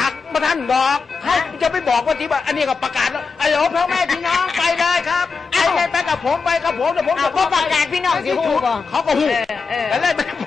จักมาท่านดอกเขาจะไปบอกว่าที่ว่าอันนี้ก็ประกาศแล้วไอ้โหลพ่อแม่พี่น้องไปเลยครับไอ้ไม่ไปกับผมไปกับผมเดี๋ยวผมเอาจะก็ประกาศพี่น้องสิฮู้บ่เขาก็หูเออเออ แต่เลยไม่ได้ไป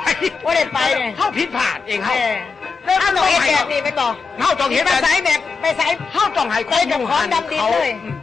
บ่ได้ไปเนี่ย เขาผิดพลาดเองเขาเออเอาหน่อยแบบนี้เป็นบอกเขาต้องเห็นไปแบบใส่แบบไปใส่เขาต้องให้คนอยู่หันไปกับของดำดินเขาเลย อืม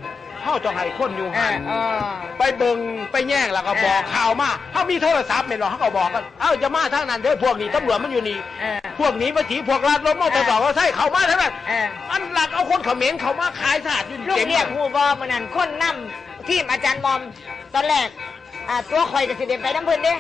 เขาต้องให้คนอยู่เอหัอนเออไปเบิงไปแย่งแล้วก็บอกเออข่าวมาเขามีโทรศัพท์ไม่หรอกเขาก็บอกกันเอ้าจะมาทางนั้นเด้อพวกนี้ตำรวจมันอยู่นี่เออพวกนี้มาถีพวกรัดรถมอเตอร์ไซค์ว่าใช่เขามาเท่านั้นเอออันหลักเอาคนเขมรเขามาขายสาดอยู่ลูกเต็มเรียกฮู้บ่มื้อนั้นคนนำทีมอาจารย์มอมตอนแรก อ่าตัวข่อยก็สิได้ไปน้ำเพิ่นเด้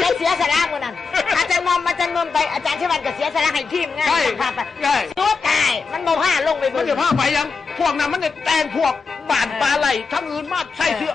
ได้เสียสละมื้อนั้นอาจารย์มอมอาจารย์มอมไปอาจารย์ชวันก็เสียสละให้ทีมงานใช่พาไปใช่ ตัวตายมันบ่พาลงไปมันเบิ่งจะพาไปยัง พวกนั้นมันจะแต่งพวกบ้านปลาไหลทั้งอื่นมาใส่เสือ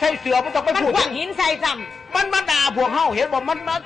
ใส่เสือมันต้องไปมันพูด ขวางหินใส่ซ้ำ มันมาด่าพวกเฮาเห็นบอกมันมา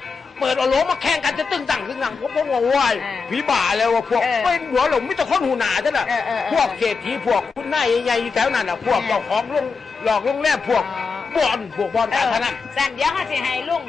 เปิดเอาโลมาแข่งกันจะตึงตังตึงตังพวกพวกว่าว้ายเออผีบ่าเลยว่าพวกเออไม่หัวหลงมิตรคนหูหนาจ้ะน่ะเออเออเออพวกเศรษฐีพวกคุณนายใหญ่ๆแถวนั้นน่ะพวกเออเจ้าของโรงหลอกโรงแรมพวกอ๋อ บอลพวกบอลการพนัน สั่นเดี๋ยวเขาสิให้ลุง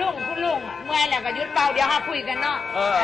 ลุงคุณลุงเมื่อยแล้วก็หยุดเบาเดี๋ยวเขาคุยกันเนาะเออ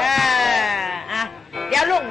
อะเดี๋ยวลุง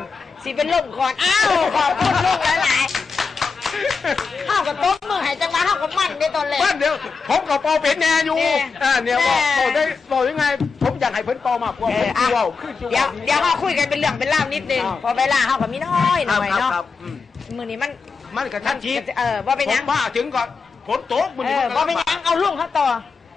สิเป็นลมก่อนอ้าวขอบคุณลุงหลายๆเข้ากับโต๊ะมือให้จังหวะเข้ากับมันในตอนแรกบ้านเดียวผมกับเปาเป็นแน่อยู่เนี่ยอ่าเนี่ยบอกแน่ บอกได้บอกยังไง ผมอยากให้เพิ่นเปามากกว่าเอผมออะเว่าขึ้นจุเดี๋ยวเดี๋ยวเขาคุยกันเป็นเรื่องเป็นเล่าวนิดนึงอ้าวพอเวลาเขากับมีน้อยหครัน่บอยครับเนาะครับอืมมือนี้มันมันกระชั้นชิดเออว่าเป็นหยังผมว่าถึงก่อน ฝนตกมันเอนี่อมันก็ว่าเป็นหยังเอาลุงเขาต่อ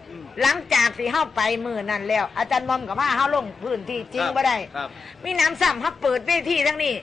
อืมหลังจากที่เข้าไปมือนั่นแล้ว อาจารย์มอมกับผ้าเข้าลงพื้นที่จริงครับบ่ได้ ครับ มีน้ำซ้ำฮับเปิดเวทีทั้งนี้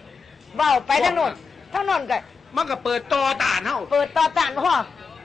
เบ้าไปทั้งโนนทั้งโนนก็มันก็เปิดตอตานเฮาเปิดต่อต้านพ่อ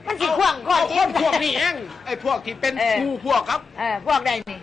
มันสิขวางก่อนเอาคนพวกนี้เองไอ้พวกที่เป็นเออครูพวกครับ เออพวกใดนี่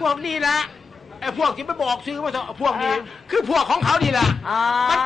พวกนี้ละไอ้พวกที่ไปบอกซื้อมาเถอะพวกนี้เออคือพวกของเขาดีละอ๋อมัน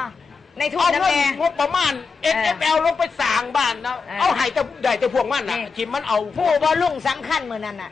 ในทุนเอาน้ำเงินแดงงบประมาณเออ NFL ลงไปสร้างบ้านนะเออเอาให้แต่ได้แต่พวกมันนะนี่ ที่มันเอาผู้บอลุงสำคัญมือนั่นน่ะ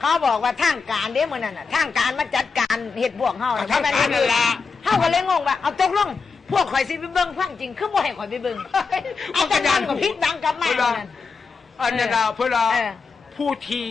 เขาบอกว่าทางการเด้มือนั่นน่ะทางการมาจัดการเหตุบวกเฮาทาน่ะงการนั่นล่ะเฮาก็เลยงงว่าเอาตกลงพวกข่อยสิไปเบิ่งความจริงคือบ่ให้ข่อยไปเบิ่งอาจารย์มอมกับพิษดังกลับมาเวมืลาอนั่น อันนี้นะเพื่อเออ ผู้ที่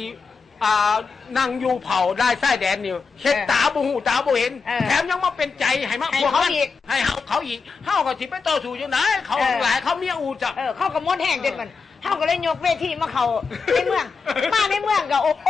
อ่านั่งอยู่เผาได้ไส้แดนนี่เช็ดเออตาบูหูตาบูเห็น เออแถมยังมาเป็นใจให้มาให้พวกเขามันอีก ให้เขาเขาอีกเฮาก็สิไปต่อสู้จังไดเขาเออหลายเขาเมียอูจ้ะเออเขาก็มดแห้งจนมันเฮาก็เลยยกเวทีมาเขาในเมือง มาในเมืองก็โอ้โห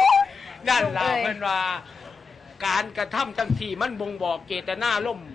นั่นล่ะลูกเอ้ยเพิ่นว่า การกระทำจังสี่มันบ่งบอกเจตนาล่มอืม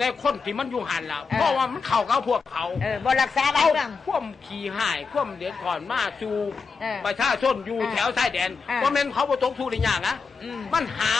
ในคนที่มันอยู่หันล่ะเออ เพราะว่ามันเข้ากับพวกเขาเออบ่รักษาบ้านเอาเมือง ควมขี่หายควมเดือดก่อนมาสู่เออประชาชนอยู่เออแถวชายแดนเออว่าแม่นเขาบ่ตกทุกข์ได้ยากนะอืมมันหา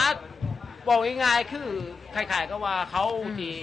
บอกง่ายๆคือคล้ายๆก็ว่าเขาอืม ที่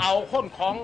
เอาคนของ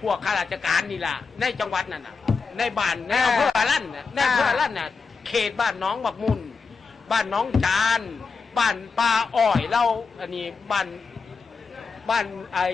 พวกข้าราชการนี่ล่ะ ในจังหวัดนั่นน่ะ ในบ้านในอำเภออาลั่นน่ะในอำเภออาลั่นน่ะเขตบ้านน้องบักมุน บ้านน้องจาน บ้านปลาอ้อยเราอันนี้บ้าน บ้านไอ้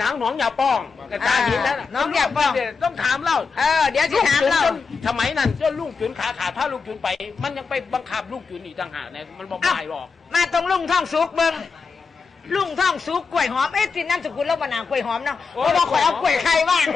นางหนองยาป้องกระจายหินนั่นน่ะน้องยาป้อง ต้องถามเล่า เออเดี๋ยวสิถามเราจนสมัยนั้นจนลุงจุนขาขาดถ้าลุงจุนไป มันยังไปบังคับลุงจุนอีกต่างหากเนี่ยมันบอกไม่หรอก มาตรงลุงท่องสุกเบิ่งลุงท่องสุกกล้วยหอม เอ๊ะที่นั่นสกุลเราบานากล้วยหอมเนาะเพราะว่าข่อยเอากล้วยไข่ว่าง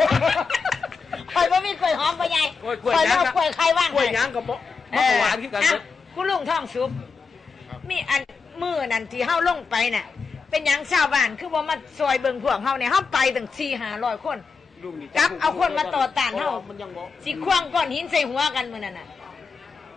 ข่อยบ่มีกล้วยหอมปะไงโอ้ยกล้วยข่อยยางเอากล้วยไข่ว่างกล้วยยางกับมะมะหวานขึ้นกันเอออะคุณลุงท่องสุกมีอันมือนั่นที่เฮาลงไปน่ะ เป็นหยังชาวบ้านคือว่ามาซอยเบิ่งพวกเฮาเนี่ยเฮาไปตั้ง4 500คนลุงนี่จับเอาคนมาต่อต้านเฮามันยังบอกสิคว้างก้อนหินใส่หัวกันมื้อนั้นน่ะ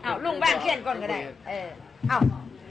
เอาลุงบ้านเขียนก่อนก็ได้ เออเอา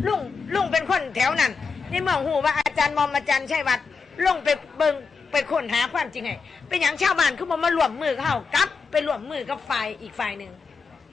ลุงลุงเป็นคนแถวนั้นในเมืองหูว่าอาจารย์มอมอาจารย์ชัยวัฒน์ลงไปเบิ่งไปค้นหาความจริงไงเป็นอย่างชาวบ้านคือบ่มารวมมือกับเฮากลับ ไปรวมมือกับฝ่ายอีกฝ่ายหนึ่ง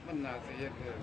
มันน่าเสียเลย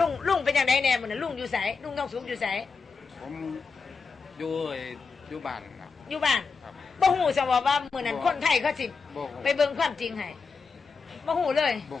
ลุงลุงเป็นอย่างไรแน่มื้อนั้นลุงอยู่ไสลุงต้องสูงอยู่ไสผม อยู่ไอ้อยู่บ้านนะอยู่บ้านครับบ่ฮู้ซะว่าว่ามื้อนั้นบ่ คนไทยเขาสิบ่ไปเบิ่งความจริงให้บ่ฮู้เลยบ่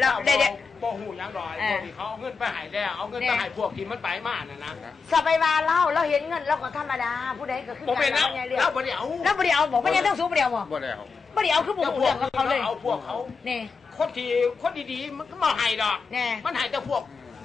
แล้วได้ได้บ่หูหยังดอยเออพวกที่เขาเอาเงินไปใหายแล้ว เอาเงินเนี่ไปยใหายพวกที่มันไปมาน่ะนะสบายว่าเล่าเราเห็นเงินเราก็ธรรมดาผู้ใดก็คือผมเป็นแล้วไงเรื่องแล้วบ่ได้เอาแล้วบ่ได้เอาบอกว่ายังต้องสู้บ่ได้เอาบอกบ่แล้ว บ่ได้เอาคือบ่ฮู้เรื่องกับเขาเลยเอาพวกเขา นี่ คนที่คนดีๆมันก็มาให้ดอก แน่ มันให้แต่พวก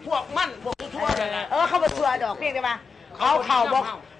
พวกมันพวกทั่วๆเลยนะ เออเขาบ่ชัวร์ดอกเพียงแต่ว่าเขาเขา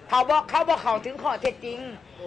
เขาบ่บ่เอาเขาบ่เขาบ่เข้าถึงข้อเท็จจริง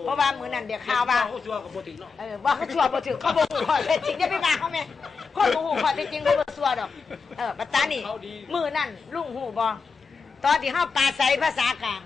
เพราะว่ามื้อนั้นเดี๋ยวข่าวว่าเขาชัวร์กับบ่ถึงเนาะเออว่าเขาชัวร์บ่ถึงเขาบ่ฮู้ข้อเท็จจริงอย่าไปว่าเขาแม่คนบ่ฮู้ข้อเท็จจริงเขาบ่ชัวร์ดอกเออปัตตานี่มื้อนั้นลุงฮู้บ่ตอนที่เฮาปราศัยภาษากลาง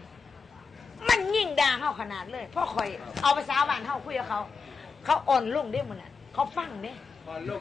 มันยิ่งด่าเฮาขนาดเลยพ่อคอยเอาภาษาบ้านเฮาคุยกับเขา เขาอ่อนลงเด้มันน่ะเขาฟังเด้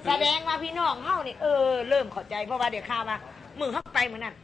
แสดงว่าพี่น้องเฮานี่เออเริ่มเข้าใจเพราะว่าเดี๋ยวข้ามามือเฮาไปเหมือนนั้น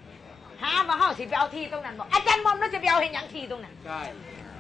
หาว่าเฮาสิไปเอาที่ตรงนั้นบอกอาจารย์มอมแล้วจะไปเอาเห็นยังที่ตรงนั้น ใช่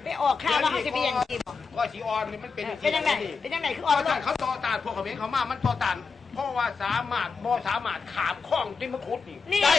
ไปออกข่าวว่าเฮาสิไปยังที่บอกก็สีออนนี่มันเป็นเป็นยังไงเป็นยังไงคืออ่อ่ออนนลงเขาต่อตานพวกเขาเองเขามามันต่อตานเพราะว่าสามารถบ่สามารถขามคล้องที่มันขุดนี่นี่ ได้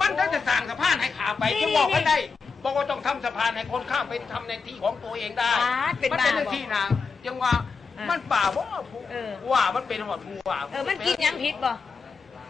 มันถ้าจะสร้างสะพานให้ขามไปนี่จะบอกนี่ว่าได้บอกว่าต้องทำสะพานให้คนข้ามไปทำในที่ของตัวเองได้อ่าเป็นมันเป็นบ้าหน้าที่นะจังว่าอ่ามัมันป่าว่าผู้เออ ว่ามันเป็นหอดผู้ว่าเออมันกินหยังผิดบ่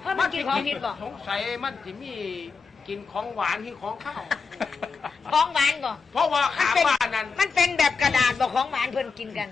เพราะมันกินของผิดบ่สงสัยมันจะมี กินของหวานที่ของข้าว ของหวานบ่เพราะว่าขาเป็นบ้านนั้นมันเป็นแบบกระดาษบ่ของหวานเพิ่นกินกัน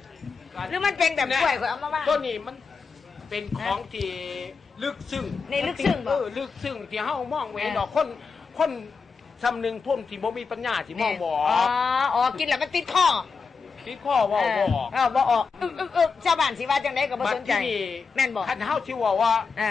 หรือมันเป็นแบบกล้วยข่อยเอามาว่าตัวนี้มันเป็นของที่ลึกซึ้งนี่ลึกซึ้งบ่ เออลึกซึ้งที่เฮามองไว้เออดอกคนคนสำนึงพ่นที่บ่มีปัญญาที่มองบ่ออ๋ออกอ๋อกินแล้วมันติดคอคิดข้อเว่าบ่ออกเออบ่ออกอึกอึกอึกชาวบ้านสิว่าจังไดก็บ่บัดสนใจที่นี่แม่นบ่คันเฮาที่ว่าว่า อ่า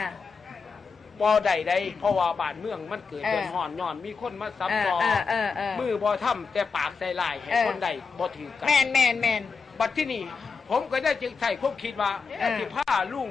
บ่ได้ได้เพราะว่าบ้านเมืองมันเกิดเออเดือดร้อนย้อนมีคนมาซับเออซ้อนเออเออเออมือบ่ทำแต่ปากใส่ลายให้เออคนใดบ่ถือกันแม่นแม่นแม่นบัดที่นี่ผมก็ได้จึงใส่ความคิดว่าเอ๊ะเออสิผ้าลุง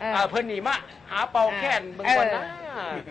เออเอ่อเพิ่นนี่มาหาเป่าแค้นเบิ่งก่อนนะ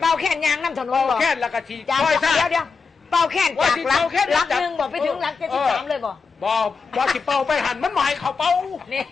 เป่าแค่นยางน้ำถนนเป่าบ่แค้นแล้วก็สิจากซอยซ่าเดี๋ยวเดี๋ยวเป่าแค่นว่าจากสิหลักเป่าแค่นหลักจากหนึ่งบ่ไปถึงหลักเออ73เลยบ่บ่บ่สิเป่าไปหันมันหมายเขาเป่านี่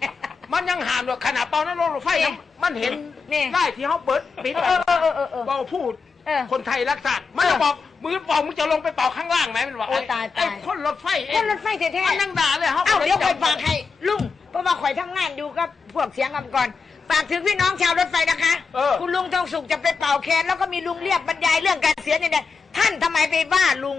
มันยังหามว่าขนาดเป่านั้นรถไฟนี่นะมันเห็นนี่ ได้ที่เขาเปิดปิดเออเออเออเออเออ เป่าพูด เออ คนไทยรักษามันจะบอกมือเป่ามึงจะลงไปเป่าข้างล่างไหมมันบอกโอ้ไอ้ตายตาย ไอ้คนรถไฟเอคงนรถไฟแท้มันยังด่าเลยเขาๆเอ้าเดี๋ยวข่อยจำฝากให้ลุงเพราะว่าข่อยทำงานอยู่กับพวกเสียงกำก่อนฝากถึงพี่น้องชาวรถไฟนะคะ เออ คุณลุงทองสุขจะไปเป่าแคนแล้วก็มีลุงเรียบบรรยายเรื่องการเสียเนี่ยนะท่านทำไมไปว่าลุง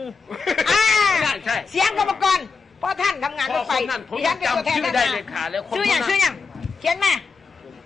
อ่าใช่ใช่ เสียงกรรมกรเพ ราะท่านทำงานรถไฟเพราะคนนั้นผมดิฉันเป็นตัวแทนจำชื่อได้เด็ดขาดเลยคนชื่ออย่างคนนั้น ชื่ออย่างเขียนมา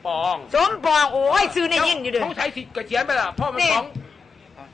ปองสมปองโอ้ยซื้อในยินอยู่เด้อเขาใช้สิทธิ์กระเจียนไปละเพราะมันนี่ ของ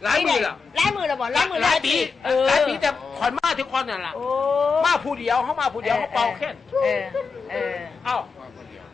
หลายมือละหลายมือละบ่หลายมือหลายปีเออหลายปีแต่ขอนมาทุกคนนั่นล่ะโอ้มาผู้เดียวเขามาผู้เดียวเขาเป่าแค่นเออเออ เอ้า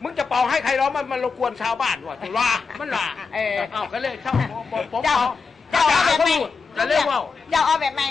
มึงจะเป่าให้ใครร้องมันมันรบกวนชาวบ้านว่ะถือว่ามันล่ะเออ เอ้าก็เลยเช่าผมผมเจ้าเป่าเจ้าเอาแบบไหนจะเรียกว่า เจ้าเอาแบบไหน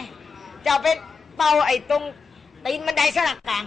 เจ้าเป็นเป่าไอ้ตรง ตีนบันไดสลักกลาง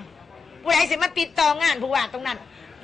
ผู้ใดสิมาติดต่องานผู้ว่าตรงนั้น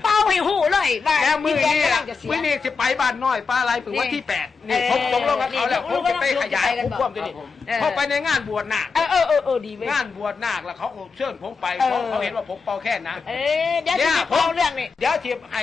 เป่าให้หูเลยว่าแล้วมือดินนี่แดนกำลังจะเสีย มือนี่จะไปบ้านน้อยป้าอะไรถึงวันที่แปดนี่ผมตกลงกับเขาแล้วผมจะไปขยายผมควบตัวนี้พอไปในงานบวชนาคเออเออเออเออดีเว้ย งานบวชนาคแล้วเขาก็เชิญผมไปเออ เพราะเขาเห็นว่าผมเป่าแค่นะ เออเดี๋ยวเนี่จะยไปเป่าเรื่องนี้เดี๋ยวเทียบไอ้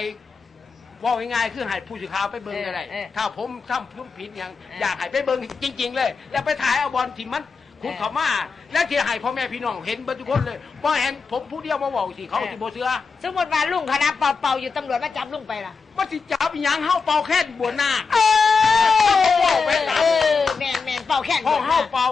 ว่าง่ายๆคือให้ผู้สื่อข่าวไปเบิ่งอะไรเออเออถ้าผมทำพุ่มผิดอย่างเอออ อยากให้ไปเบิ่งจริง ๆ เลย แล้วไปถ่ายเอาบอลที่มัน คุณเขามาแล้วที่ให้พ่อแม่พี่น้องเห็นเบิดทุกคนเลยบ่เห็นผมผู้เดียวมาบอกสิเขาสิบ่เชื่อสมมติว่าลุงคณะเป่าเป่าอยู่ตำรวจมาจับลุงไปล่ะว่าสิจับอีหยังเฮาเป่าแค่บวชนาคเออเอาไปตามเออแมนแมนเป่าแค่นพอเฮาเป่า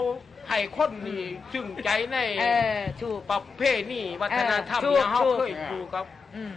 ให้คนนี่ซึ่งใจในเออถูกประเพณีวัฒนธรรมเออถูกเนี่ยเฮาถูกเคยอยู่กับอืม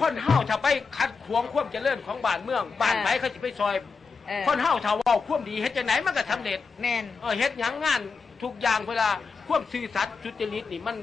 คนเฮาถ้าไปขัดขวางความเจริญของบ้านเมืองบ้านไหนเขาสิไปซอยเออคนเฮาถ้าเว้าความดีเฮ็ดจังไหนมันก็สำเร็จแมนเออเฮ็ดหยังงาน ทุกอย่างเวลาความซื่อสัตย์สุจริตนี่มัน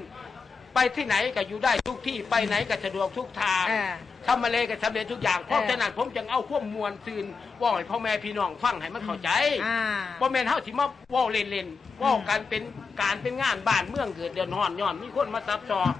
ไปที่ไหนก็อยู่ได้ทุกที่ไปไหนก็สะดวกทุกทางอ่าทำอะไรก็สำเร็จทุกอย่างเพราะฉะนั้นผมจึงเอาความมวลซืนเว่าให้พ่อแม่พี่น้องฟังให้มันเข้าใจอ่า บ่แม่นเฮาสิมาเว้าเล่นๆเว้ากันเป็น การเป็นงานบ้านเมืองเกิดเดือดร้อนย้อนมีคนมาซับซ้ออม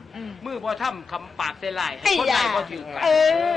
มือบ่ทำคำปากใส่ลายให้ไอ้คนใดยาบ่ถือกันเอ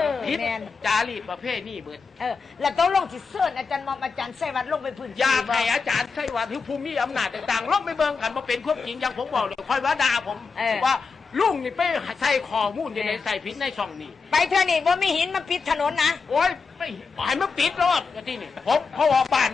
อผิดแมนจารีตประเภทนี้เบิดเออ แล้วต้องลงจิเซิร์นอาจารย์มอมอาจารย์ไสวัดลงไปพื้นที่อยากบ่ให้อาจารย์ไส้วัดที่ภูมิอำนาจต่างๆลองไปเบิ่งกันมาเป็นความจริงอย่างผมบอกเลยคอยว่าด่าผมเออ ว่าลุงนี่ไปใส่ข้อมูลอยู่ในใส่ผิดในช่องนี้ ไปเถอะนี่ว่ามีหินมาปิดถนนนะ โอ้ยไปให้มันปิดรอดที่นี่ผมเพราะว่าบ้าน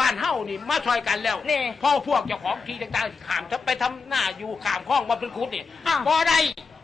บ้านเฮานี่มาช่วยกันแล้วนี่พ่อพวกเจ้าของที่ต่างๆขามจะไปทำหน้าอยู่ขามคลองมาเป็นคุดนี่อ้าว บ่ได้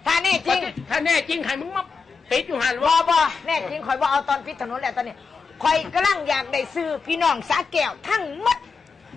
ถ้าแน่จริงถ้าแน่จริงให้มึงมาปิดอยู่หันบว่าอบอแน่จริงคอยว่าเอาตอนปิดถนนแหละตอนนี้คอยกำลังอยากได้ซื้อพี่น้องสาแก้วทั้งหมด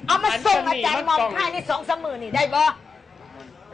เอามาส่งอาจารย์มอมภายในสองสามมือนี่ได้บ่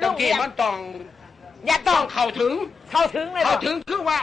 บางทีมันต้องอย่าต้ต้อองงเข้าถึง เข้าถึงเลยบ่ เข้าถึงคือว่า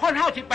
คนเฮาสิไป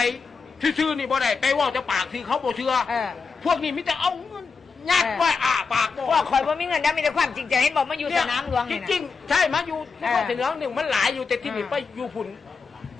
ซื่อๆนี่บ่ได้ไปเว่าจะปากคือเขาบ่เชื่อ เออ พวกนี้มิแต่เอาเงิน ยัดเออไว้อ่าปากบ่ว่าคอยว่ามีเงินได้มีแต่ความจริงใจเห็นบอกมาอยู่สนามหลวงจนี่นะ ริงๆใช่มาอยู่นครเออศรีธรรมราชหนึ่งมันหลายอยู่แต่ที่นี่เออไปอยู่ฝุ่น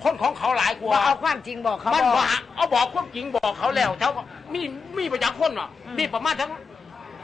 คนของเขาหลายกบอว่ากเอาความจริงบอกเขามันบบ่อกหาเอาบอกความจริงบอกเขาแล้วเท่ากับมีมีประจักษ์คนเนาะอืมมีประมาณทั้ง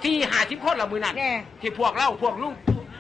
ที่หาสิบคนละมือนั่นแน่ ที่พวกเราพวกลุง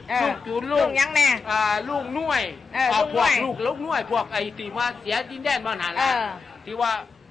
เออลูกจูนลูลุกงยังแน่ อ่าลูกน่วยเออเอาลูกพวกน่วยลูกลูกน่วยพวกไอ้ที่ว่าเสียดินแดนมาหาเอละอ ที่ว่า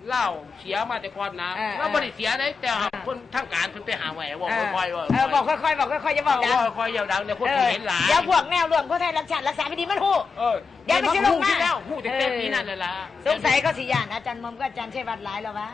เล่าเสียมาแต่ก่อนนะเออแล้วบริเสียได้แต่เออคนทางการเพิ่นไปหาแหวบอกเออค่อยๆว่าเออบอกค่อยๆบอกค่อยๆจะบอกดังว่าค่อยๆยาวดังเดี๋ยวคนเอสิอเห็นหลายเดี๋ยวพวกแนวรวมคนไทยรักชาติรักษาไม่ดีมันหู้เออเดี๋ยวไม่ใช่มันลงมา ที่แล้วหู้แต่เต็มเออปีนั่นเลยล่ะสงสัยก็สิย่านอาจารย์มอมก็อาจารย์ชัยวัฒน์หลายแล้ววะ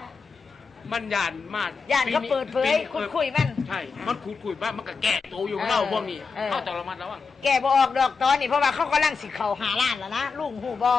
มันยานมากย่านก็เปิดเผยปีนี้คุยคุยมัน ใช่ มันคุยคุยบ้างมันก็แก้ตัวอยู่เออเล่าพวกนี้เออ เข้าแต่ละมัดแล้วอะแกบออกดอกตอนนี่เพราะว่าเขากำลังสิเขาหาล้านแล้วนะลุงหูบอ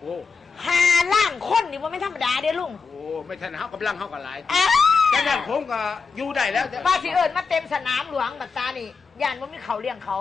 โอ้ หาล้านคนนี่ว่าไม่ธรรมดาเด้อลุงโหไม่ทันเขากำลังเขากับหลายอ้าแต่นั้นผมก็อยู่ได้แล้วแต่ว่าสิเอิญมาเต็มสนามหลวงบัดตานี่ย่านว่ามีเขาเลี้ยงเขา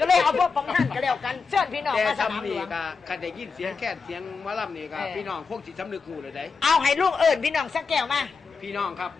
ก็เลยเอาพวกประมาณก็แล้วกันเชิญพี่น้องแต่มาสนามทำหลนี่วง ก็กันได้ยินเสียงแค่เสียงหมาล่ำนี่ก็เออ พี่น้องพวกสิสำนึกหูเลยได้ เอาให้ลูกเอิญพี่น้องสักแก้วมา พี่น้องครับ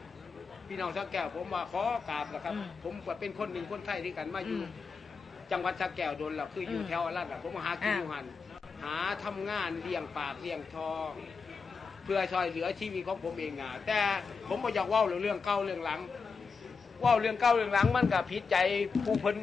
พี่น้องสักแก้วผมว่าขอกราบนะครับ อืมผมก็เป็นคนหนึ่งคนไทยที่กันมาอยู่ อืมจังหวัดสักแก้วโดนแล้วคืออยู่อืมแถวรัฐผมมาหากินอ่าอยู่หัน หาทำงานเลี้ยงปากเลี้ยงทอง เพื่อช่วยเหลือชีวิตของผมเองอะแต่ผมบ่อยากเว่าเรื่องเก่าเรื่องหลังเว่าเรื่องเก่าเรื่องหลังมันกับพิษใจผู้เพิ่น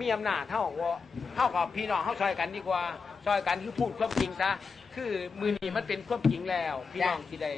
มีอำนาจเท่าว่าเท่ากับพี่น้องเขาช่วยกันดีกว่าช่วยกันคือพูดความจริงซะคือมือนี้มันเป็นความจริงแล้ว พี่น้องที่ได้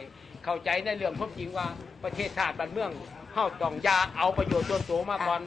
เข้าใจในเรื่องความจริงว่าประเทศชาติบ้านเมืองเฮาต้องอยาเอาประโยชน์ส่วนตัวมาก่อน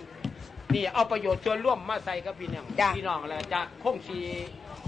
นี่เอาประโยชน์ส่วนร่วมมาใส่กับพี่น้องจ้ะพี่น้องแล้วจะคงสี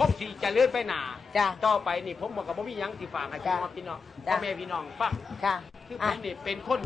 คงสีจะเลื่อนไปหนาจ้ะต่อไปนี่ผมบอกกับบ่มีหยังสิฝากให้พี่จ้ะน้องพี่น้องจ้ะ พ่อแม่พี่น้องฟังค่ะคือผอะมนี่เป็นคน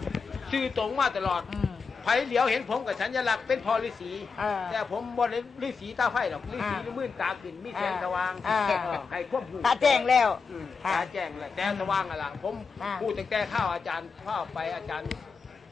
ซื่อตรงมาตลอดอืม ไผเหลียวเห็นผมกับสัญลักษณ์เป็นพอฤาษีเออแต่ผมบนฤาษีตาไฟหรอกฤาษีอ่ามื่นตาขึ้นมีแสงอ่าสว่างอ่าเออให้ควบหูตาแจ้งแล้ว อืมค่ะตาแจ้งแหละแต่สว่างอะล่ะผมอ่าพูดตั้งแต่ข้าวอาจารย์ข้าวไปอาจารย์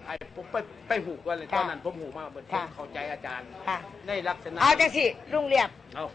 ไอ้ผมไปไปหูกันเลยค่ะตอนนั้นผมหูมากเหมือนผมค่ะเข้าใจอาจารย์ค่ะ ในลักษณะเอาจังสิลุงเรียบ เอา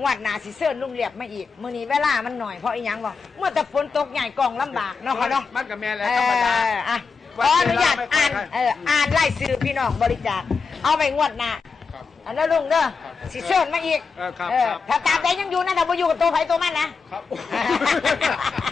งวดหนาสิเซิร์นลุงเรียบมาอีกมื้อนี้เวลามันหน่อยเพราะอีหยังบ่เมื่อแต่ฝนตกใหญ่กล่องลำบากเนาะเขาเนาะ มันกับแม่แหเอละธรรมดาออะขวันออนุญาตเวลาไม่ค่อยอ่านได้เอออ่านไล่ซื้อพี่น้องบริจาคเอาไปงวดหน้าครับอันนั้นลุงเด้อสิเซิร์นมาอีกเออครับเออครับ ถ้าตามใดยังอยู่นะถ้าบ่อยู่กับตัวไผตัวมันนะครับ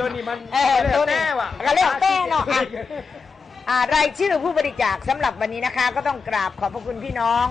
ตัวนี้มันเออตัวนี้แน่ว่ะก็เรียกแต้เนาะอะอ่ารายชื่อผู้บริจาคสำหรับวันนี้นะคะ ก็ต้องกราบขอบพระคุณพี่น้อง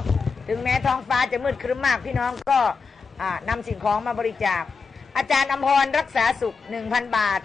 ถึงแม้ท้องฟ้าจะมืดครึ้มมากพี่น้องก็อ่า นำสิ่งของมาบริจาค อาจารย์อมพรรักษาสุข 1,000 บาท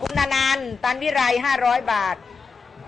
คุณนานันตันวิไร500 บาท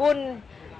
คุณ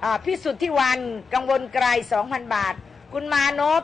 อ่าพิสุทธิวันกังวลไกร2,000 บาท คุณมานพ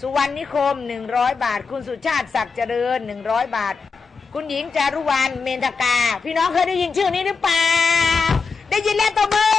สุวรรณนิคม 100 บาท คุณสุชาติศักดิ์เจริญ 100 บาท คุณหญิงจารุวรรณเมนทกา พี่น้องเคยได้ยินชื่อนี้หรือเปล่า ได้ยินแล้วตัวมือ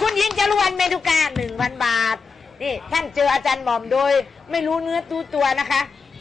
คุณหญิงจารุวรรณเมนทกา 1,000 บาท นี่ท่านเจออาจารย์หม่อมโดย ไม่รู้เนื้อตู้ตัวนะคะ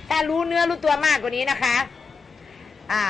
ถ้ารู้เนื้อรู้ตัวมากกว่านี้นะคะ อ่า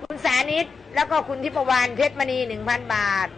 คุณสานิตแล้วก็คุณทิพวรรณเพชรมณี1,000บาท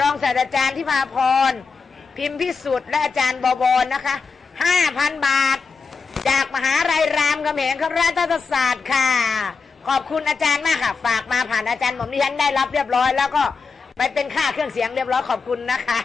รองศาสตราจารย์ที่พาพร พิมพ์พิสุทธิ์และอาจารย์บวรนะคะ5,000บาท จากมหาลัยรามคำแหงคณะรัฐศาสตร์ค่ะ ขอบคุณอาจารย์มากค่ะ ฝากมาผ่านอาจารย์ผมที่ฉันได้รับเรียบร้อย แล้วก็ไปเป็นค่าเครื่องเสียงเรียบร้อยขอบคุณนะคะ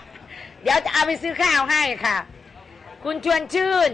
เดี๋ยวจะเอาไปซื้อข้าวให้ค่ะ คุณชวนชื่น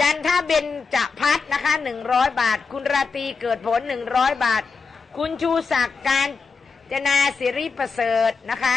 จันทาเบนจะพัดนะคะ 100 บาท คุณราตีเกิดผล 100 บาท คุณชูศักดิ์การจนาสิริประเสริฐนะคะ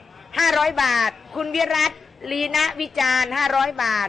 500 บาท คุณวิรัตลีนะวิจารณ์ 500 บาท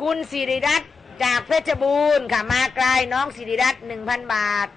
คุณสิริรัตจากเพชรบูรณ์ค่ะมาไกลน้องสิริรัตน์1,000 บาท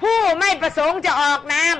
ผู้ไม่ประสงค์จะออกนาม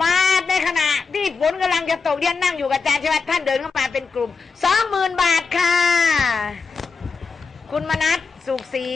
มาในขณะที่ฝนกำลังจะตกเรียนนั่งอยู่กับอาจารย์ชวัฒน์ท่านเดินเข้ามาเป็นกลุ่ม20,000บาทค่ะ คุณมนัสสุขศรี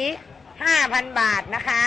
5,000บาทนะคะ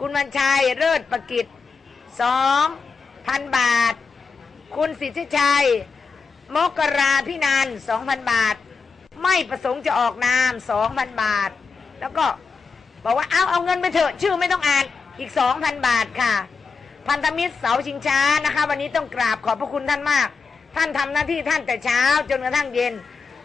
คุณวันชัยเลิศประกิจ2,000บาท คุณสิทธิชัย มกราพินัน2,000บาท ไม่ประสงค์จะออกนาม2,000บาท แล้วก็บอกว่าเอาเอาเงินไปเถอะชื่อไม่ต้องอ่านอีก2,000บาทค่ะ พันธมิตรเสาชิงช้านะคะ วันนี้ต้องกราบขอบพระคุณท่านมาก ท่านทำหน้าที่ท่านแต่เช้า จนกระทั่งเย็น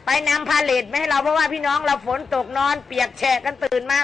ไปนำพาเลทมาให้เราเพราะว่าพี่น้องเราฝนตกนอน เปียกแฉะกันตื่นมา